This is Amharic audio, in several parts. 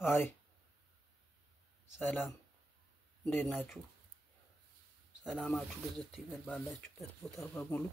hi ሰላም፣ እንዴት ናችሁ? ሰላማችሁ ብዝት ይበል ባላችሁበት ቦታ በሙሉ።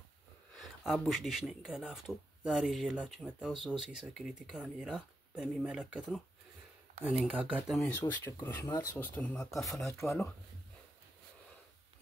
አቡሽ ዲሽ ነኝ ከላፍቶ። ዛሬ ይዤላችሁ የመጣሁት ZOSI security camera በሚመለከት ነው። እኔን ካጋጠመኝ ሶስት ችግሮች ማለት ሶስቱንም አካፍላችኋለሁ።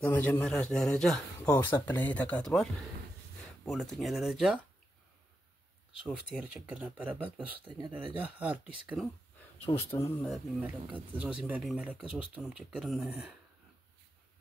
በመጀመሪያ ደረጃ power supply ተቃጥሏል። በሁለተኛ ደረጃ ሶፍትዌር ችግር ነበረበት። በሶስተኛ ደረጃ hard disk ነው። ሶስቱንም በሚመለከት ZOSI ን በሚመለከት ሶስቱንም ችግር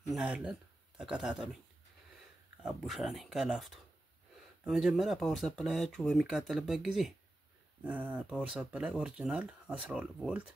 እናያለን። ተከታተሉኝ። አቡሽ ነኝ ከላፍቶ። በመጀመሪያ power supply ያችሁ በሚቃጠልበት ጊዜ power supply original 12 ቮልት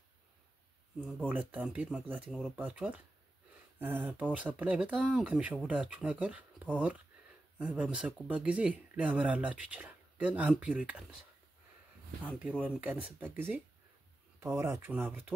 በሁለት አምፒር መግዛት ይኖርባችኋል። power supply በጣም ከሚሸውዳችሁ ነገር power በምትሰኩበት ጊዜ ሊያበራላችሁ ይችላል፣ ግን አምፒሩ ይቀንሳል። አምፒሩ በሚቀንስበት ጊዜ power ኣችሁን አብርቶ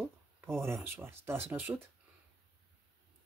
power ያንሰዋል። ስታስነሱት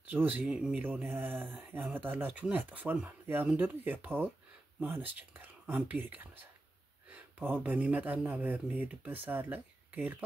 ZOSI የሚለውን ያመጣላችሁና ያጠፋል ማለት ያ ምንድነው? የ power ማነስ ችግር ነው። አምፒር ይቀንሳል። power በሚመጣና በሚሄድበት ሰዓት ላይ ከሄድፓ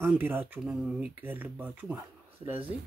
አምፒራችሁን የሚገልባችሁ ማለት ነው። ስለዚህ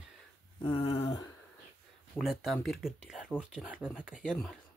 ሁለት አምፒር ግድ ይላል original በመቀየር ማለት ነው።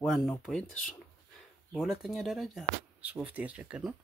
ዋናው point እሱ ነው። በሁለተኛ ደረጃ ሶፍትዌር ችግር ነው።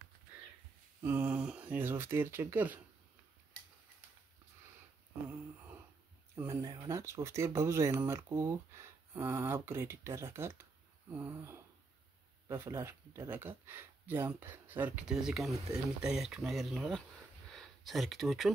የሶፍትዌር ችግር የምናየው ይሆናል። ሶፍትዌር በብዙ አይነት መልኩ upgrade ይደረጋል። በ flash ይደረጋል። jump circuit እዚህ ጋር የሚታያችሁ ነገር ይኖራል። circuit ኦቹን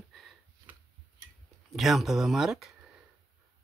jump በማድረግ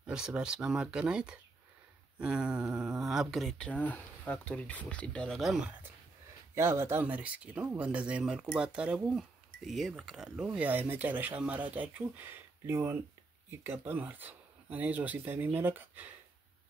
እርስ በርስ በማገናኘት upgrade factory default ይደረጋል ማለት ነው። ያ በጣም risky ነው። አይነት መልኩ ባታረጉ ብዬ እመክራለሁ። ያ የመጨረሻ አማራጫችሁ ሊሆን ይገባል ማለት ነው። እኔ ZOSI በሚመለከት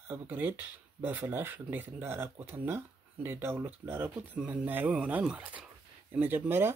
upgrade በ flash እንዴት እንዳረኩትና እንዴት download እንዳረኩት የምናየው ይሆናል ማለት ነው። የመጀመሪያ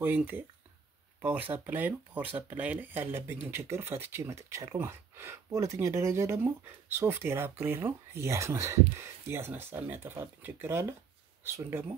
point ኤ power supply ነው። power supply ላይ ያለብኝን ችግር ፈትቼ መጥቻለሁ ማለት ነው። በሁለተኛ ደረጃ ደግሞ software upgrade ነው። እያስነሳ የሚያጠፋብን ችግር አለ። እሱን ደግሞ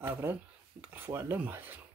አብረን እንቀርፈዋለን ማለት ነው።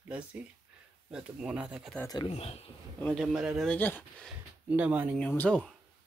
ስለዚህ በጥሞና ተከታተሉኝ። በመጀመሪያ ደረጃ እንደ ማንኛውም ሰው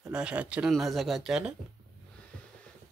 flash ኣችንን እናዘጋጃለን፣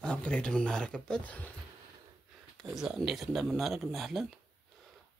upgrade የምናደርግበት ከዛ እንዴት እንደምናደርግ እናያለን።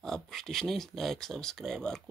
አቡሽ ዲሽ ነኝ። like subscribe አድርጉ።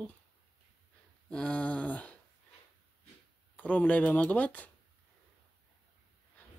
Chrome ላይ በመግባት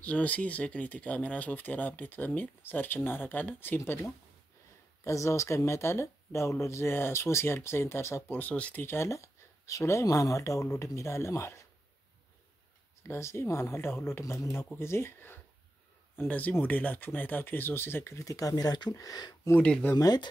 ZOSI security camera software update በሚል search እናደርጋለን። simple ነው። ከዛ ውስጥ ከሚመጣለን download ZOSI help center support ZOSI tech አለ። እሱ ላይ manual download የሚል አለ ማለት ነው። ስለዚህ manual download ን በምንነካ ጊዜ እንደዚህ ሞዴላችሁን አይታችሁ የ ZOSI security camera ኣችሁን model በማየት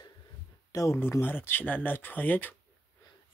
download ማድረግ ትችላላችሁ። አያችሁ፣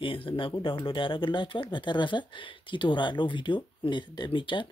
ይህን ስትነኩ download ያደርግላችኋል። በተረፈ tutor አለው ቪዲዮ እንዴት እንደሚጫን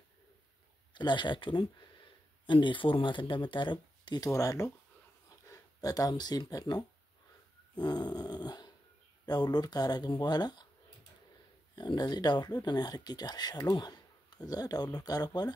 flash ኣችሁንም እንዴት format እንደምታደርጉ tutor አለው። በጣም simple ነው። download ካረግን በኋላ እንደዚህ download እኔ አርጌ ጨርሻለሁ ማለት ከዛ download ካረግ በኋላ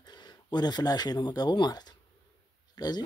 ወደ flash ነው የምገባው ማለት ነው። ስለዚህ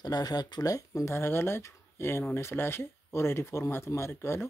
flash ኣችሁ ላይ ምን ታደርጋላችሁ? ይሄ ነው እኔ flash already format አድርጌዋለሁ፣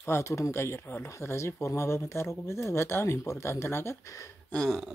FAT ኡንም ቀይሬዋለሁ። ስለዚህ format በምታደርጉበት በጣም important ነገር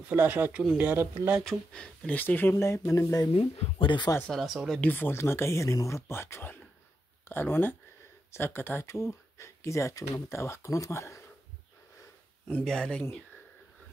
flash ኣችሁን እንዲያረብላችሁ PlayStation ላይ ምንም ላይ የሚሆን ወደ FAT ሰላሳ ሁለት default መቀየር ይኖርባችኋል። ካልሆነ ሰክታችሁ ጊዜያችሁን ነው የምታባክኑት ማለት ነው። እምቢ ያለኝ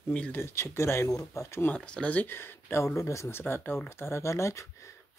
የሚል ችግር አይኖርባችሁ ማለት ነው። ስለዚህ download በስነስርዓት download ታደርጋላችሁ።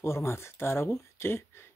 format ታደርጉ እቺ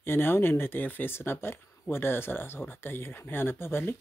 የኔ አሁን የ NTFS ነበር ወደ ሰላሳ ሁለት ቀይር ያነበበልኝ።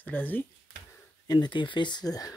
ስለዚህ NTFS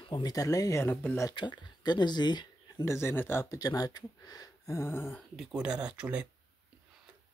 ኮምፒውተር ላይ ያነብላችኋል። ግን እዚህ እንደዚህ አይነት app ጭናችሁ decoder ኣችሁ ላይ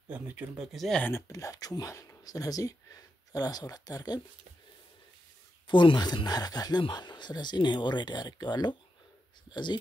በምትጭኑበት ጊዜ አያነብላችሁ ማለት ነው። ስለዚህ ሰላሳ ሁለት አድርገን format እናደርጋለን ማለት ነው። ስለዚህ እኔ already አድርጌዋለሁ። ስለዚህ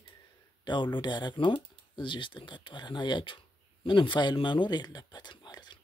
download ያደረግነውን እዚህ ውስጥ እንከተዋለን። አያችሁ ምንም ፋይል መኖር የለበትም ማለት ነው።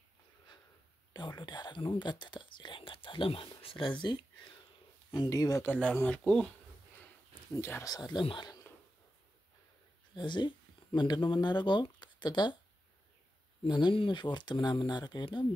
download ያደረግነውን ቀጥታ እዚህ ላይ እንከታለን ማለት ነው። ስለዚህ እንዲህ በቀላል መልኩ እንጨርሳለን ማለት ነው። ስለዚህ ምንድን ነው የምናደርገው አሁን ቀጥታ ምንም short ምናምን የምናደርገው የለም።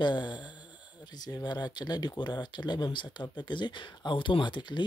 receiver ኣችን ላይ decoder ኣችን ላይ በምንሰካበት ጊዜ automatically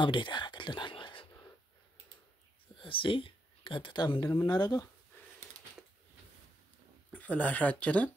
update ያደርግልናል ማለት ነው። ስለዚህ ቀጥታ ምንድን የምናደርገው flash ኣችንን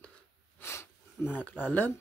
እንነቅላለን።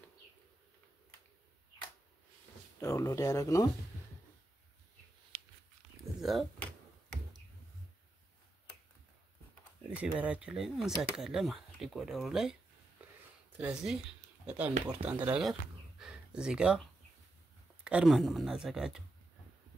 download ያደረግነውን እዛ receiver ኣችን ላይ እንሰካለን ማለት decoder ኡ ላይ። ስለዚህ በጣም important ነገር እዚህ ጋር ቀድመን ነው የምናዘጋጀው።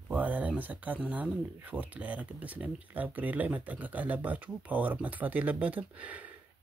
በኋላ ላይ መሰካት ምናምን short ላይ ያደርግብን ስለሚችል upgrade ላይ መጠንቀቅ አለባችሁ። power መጥፋት የለበትም።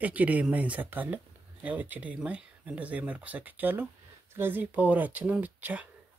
HDMI እንሰካለን። ያው HDMI እንደዚህ መልኩ ሰክቻለሁ። ስለዚህ power ኣችንን ብቻ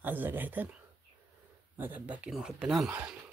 አዘጋጅተን መጠበቅ ይኖርብናል ማለት ነው።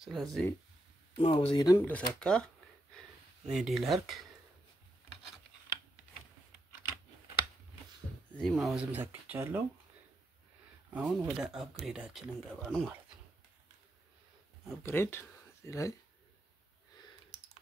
ስለዚህ mouseኤንም ልሰካ ready ላርግ እዚህ mouse ም ሰክቻለሁ። አሁን ወደ upgrade ኣችን እንገባ ነው ማለት ነው። upgrade እዚህ ላይ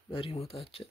በ remote ኣችን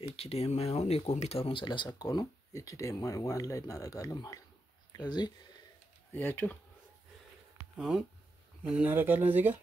HDMI አሁን የኮምፒውተሩን ስለሰካው ነው HDMI one ላይ እናደርጋለን ማለት ነው። ስለዚህ አያችሁ አሁን ምን እናደርጋለን እዚህ ጋር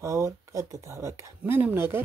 power ቀጥታ በቃ ምንም ነገር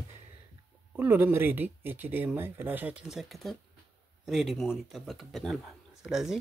ሁሉንም ready HDMI flash ኣችን ሰክተን ready መሆን ይጠበቅብናል ማለት ነው። ስለዚህ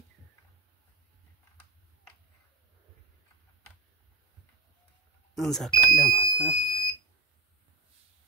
እንሰካለን ማለት ነው።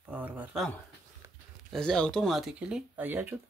power በራ ማለት ነው። ስለዚህ automatically አያችሁት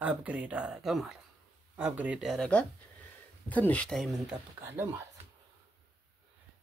upgrade አደረገ ማለት ነው። upgrade ያደርጋል። ትንሽ time እንጠብቃለን ማለት ነው።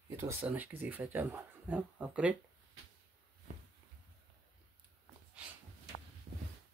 የተወሰነች ጊዜ ይፈጃል ማለት ነው። upgrade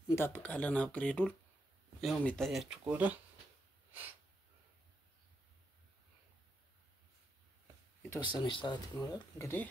እንጠብቃለን። upgrade ኡን ያው የሚታያችሁ ከሆነ የተወሰነች ሰዓት ይኖራል። እንግዲህ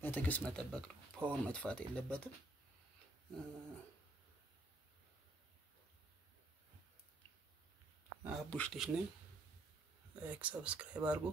በትዕግስት መጠበቅ ነው። power መጥፋት የለበትም። አቡሽ ልጅ ነኝ። like subscribe አድርጉ።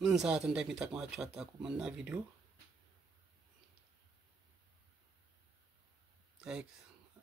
ምን ሰዓት እንደሚጠቅማችሁ አታውቁም እና ቪዲዮ like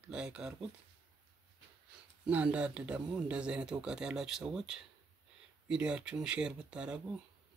like አድርጉት እና አንዳንድ ደግሞ እንደዚህ አይነት እውቀት ያላችሁ ሰዎች ቪዲዮአችሁን share ብታደርጉ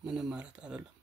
ምንም ማለት አይደለም።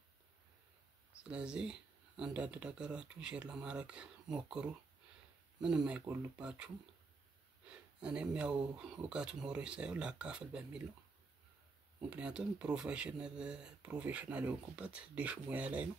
ስለዚህ አንዳንድ ነገራችሁን share ለማድረግ ሞክሩ። ምንም አይጎልባችሁም። እኔም ያው እውቀቱን ኖሮኝ ሳይሆን ላካፍል በሚል ነው። ምክንያቱም professional professional የሆንኩበት ዲሽ ሙያ ላይ ነው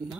እና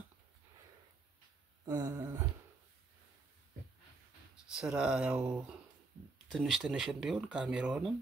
ስራ ያው ትንሽ ትንሽም ቢሆን ካሜራውንም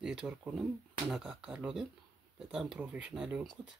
ኔትወርኩንም እነካካለሁ። ግን በጣም professional የሆንኩት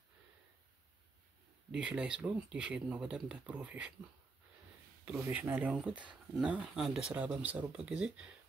ዲሽ ላይ ስለሆነ ዲሽን ነው በደንብ profession ነው professional የሆንኩት እና አንድ ስራ በምትሰሩበት ጊዜ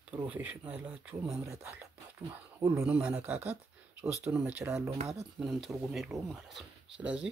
professional ኣችሁን መምረጥ አለባችሁ ማለት ነው። ሁሉንም መነካካት ሶስቱንም እችላለሁ ማለት ምንም ትርጉም የለውም ማለት ነው። ስለዚህ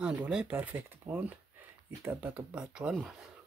አንዱ ላይ perfect መሆን ይጠበቅባችኋል ማለት ነው።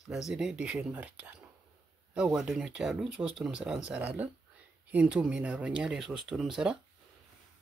ስለዚህ እኔ ዲሽን መርጫለሁ። ያው ጓደኞች ያሉኝ ሶስቱንም ስራ እንሰራለን። ሂንትም ይኖረኛል የሶስቱንም ስራ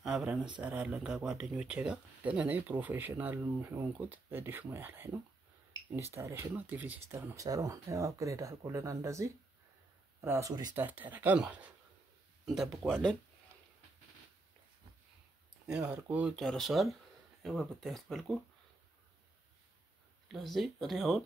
አብረን እንሰራለን ከጓደኞቼ ጋር። ግን እኔ professional የሆንኩት በዲሽ ሙያ ላይ ነው። installation ነው TV system ነው የምሰራው። ያው upgrade አድርጎልናል። እንደዚህ ራሱ restart ያደርጋል ማለት ነው። እንጠብቀዋለን። ያው አድርጎ ጨርሷል። ያው በምታዩት መልኩ ስለዚህ እኔ አሁን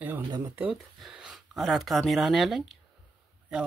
ያው እንደምታዩት አራት ካሜራ ነው ያለኝ። ያው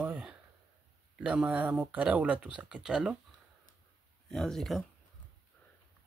ለመሞከሪያ ሁለቱ ሰክቻለሁ። ያው እዚህ ጋር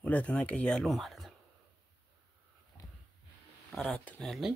ሁለት ነቅያለሁ ማለት ነው። አራት ነው ያለኝ።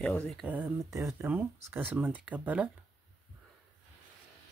ያው እዚህ ከምታዩት ደግሞ እስከ ስምንት ይቀበላል።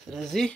ስለዚህ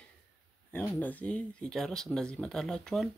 ያው እንደዚህ ሲጨርስ እንደዚህ ይመጣላችኋል።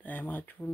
time ኣችሁን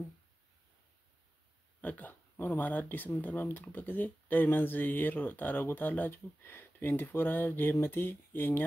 በቃ normal አዲስ እንትን በምትሉበት ጊዜ day month year ታረጉታላችሁ። twenty four hour GMT የእኛ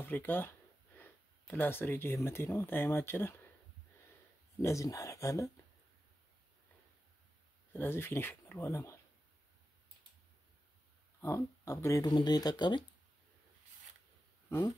አፍሪካ plus three GMT ነው። time ኣችንን እንደዚህ እናደርጋለን። ስለዚህ finish እንለዋለን ማለት አሁን upgrade ኡ ምንድን የጠቀመኝ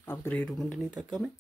upgrade ኡ ምንድን የጠቀመኝ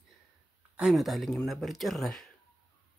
አይመጣልኝም ነበር ጭራሽ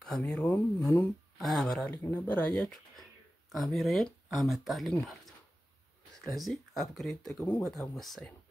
ካሜራውም ምኑም አያበራልኝም ነበር። አያችሁ ካሜራዬን አመጣልኝ ማለት ነው። ስለዚህ upgrade ጥቅሙ በጣም ወሳኝ ነው።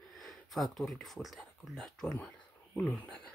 factory default ያደርጉላችኋል ማለት ነው። ሁሉንም ነገር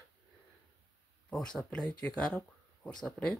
power supply check አረኩ። power supply ን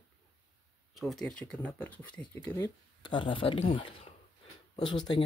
software ችግር ነበር፣ ሶፍትዌር ችግሬን ቀረፈልኝ ማለት ነው። በሶስተኛ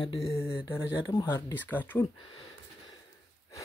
ደረጃ ደግሞ hard disk ኣችሁን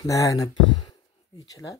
ላያነብ ይችላል።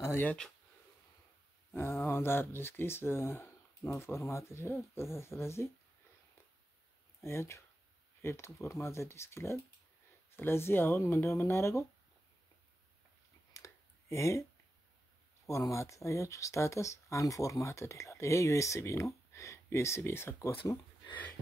አያችሁ አሁን hard disk is no format ይላል። ስለዚህ አያችሁ fail to format the disk ይላል። ስለዚህ አሁን ምንድነው የምናደርገው? ይሄ format አያችሁ status unformatted ይላል። ይሄ USB ነው። USB የሰካሁት ነው።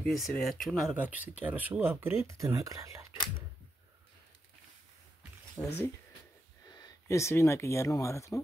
USB ያችሁን አድርጋችሁ ሲጨርሱ upgrade ትነቅላላችሁ። ስለዚህ USB ነቅያለሁ ማለት ነው።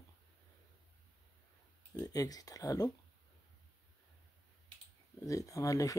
exit እላለሁ። እዚህ ተመልሼ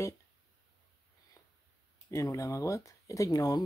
ሜኑ ለመግባት የትኛውም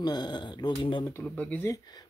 login በምትሉበት ጊዜ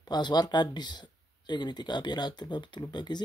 password አዲስ security ካሜራ በምትሉበት ጊዜ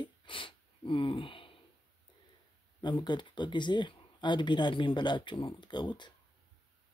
በምትገቡበት ጊዜ admin admin ብላችሁ ነው የምትገቡት።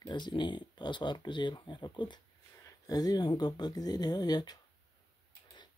ስለዚህ እኔ password ኡ ዜሮ ያደረኩት። ስለዚህ በምትገቡበት ጊዜ ያችሁ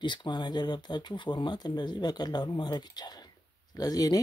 disk manager ገብታችሁ format እንደዚህ በቀላሉ ማድረግ ይቻላል። ስለዚህ እኔ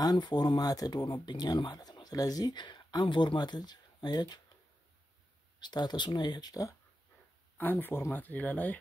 unformatted ሆኖብኛል ማለት ነው። ስለዚህ unformatted አያችሁ፣ status ኡን አያችሁታ፣ unformatted ይላል። አይ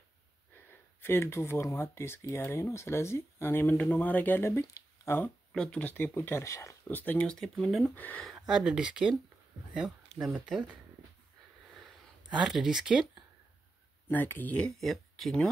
fail format disk እያለኝ ነው። ስለዚህ እኔ ምንድን ነው ማድረግ ያለብኝ አሁን ሁለቱን step ኦች አልሻል። ሶስተኛው step ምንድን ነው? hard disk ኤን ያው እንደምታዩት hard disk ኤን ነቅዬ ይችኛዋ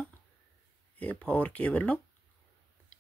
ይሄ power cable ነው።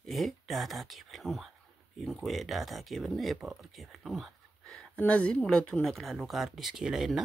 ይሄ data cable ነው ማለት ነው። ኢንኮ የ data cable ነው፣ የ power cable ነው ማለት ነው። እነዚህን ሁለቱን ነቅላለሁ ከ hard disk ኤ ላይ እና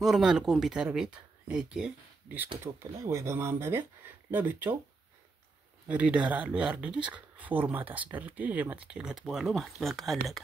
normal ኮምፒውተር ቤት ሄጄ desktop ላይ ወይ በማንበቢያ ለብቻው reader አሉ የ hard disk format አስደርጌ መጥቼ ገጥመዋለሁ ማለት በቃ አለቀ።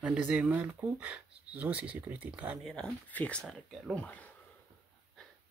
በእንደዚህ መልኩ ZOSI የ security ካሜራን fix አድርጌያለሁ ማለት ነው።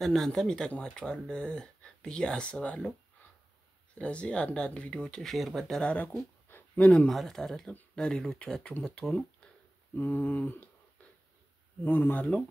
ለእናንተም ይጠቅማቸዋል ብዬ አስባለሁ። ስለዚህ አንዳንድ ቪዲዮዎችን share መደራረጉ ምንም ማለት አይደለም። ለሌሎቻችሁ ብትሆኑ normal ነው።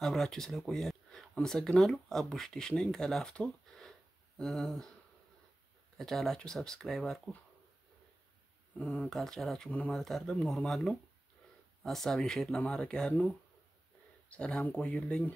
አብራችሁ ስለቆያችሁ አመሰግናለሁ። አቡሽ ዲሽ ነኝ ከላፍቶ። ከቻላችሁ subscribe አድርጉ፣ ካልቻላችሁ ምን ማለት አይደለም፣ normal ነው። ሀሳቤን share ለማድረግ ያህል ነው። ሰላም ቆዩልኝ።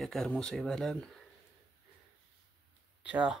የቀድሞ ሰው ይበለን። ቻው